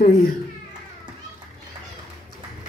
for you.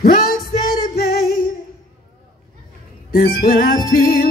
Rocksteady, baby, that's what I feel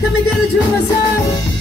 Can we get it to ourselves?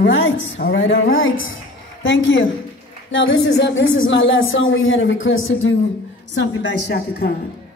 All right, all right, all right. Thank you. Now this is up, this is my last song. We had a request to do something by Chaka Khan.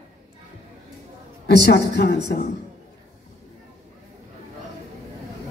A Chaka Khan song.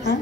Huh?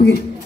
Okay.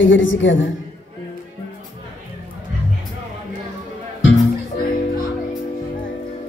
to get it together.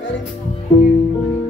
Ready?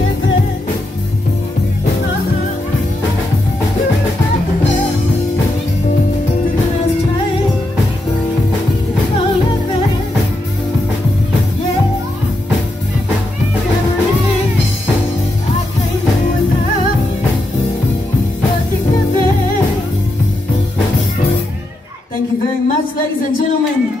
Ladies and gentlemen.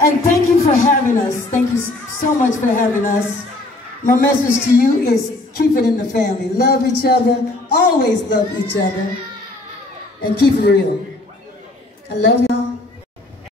And thank you for having us. Thank you so much for having us. My message to you is keep it in the family. Love each other. Always love each other. And keep it real. I love you.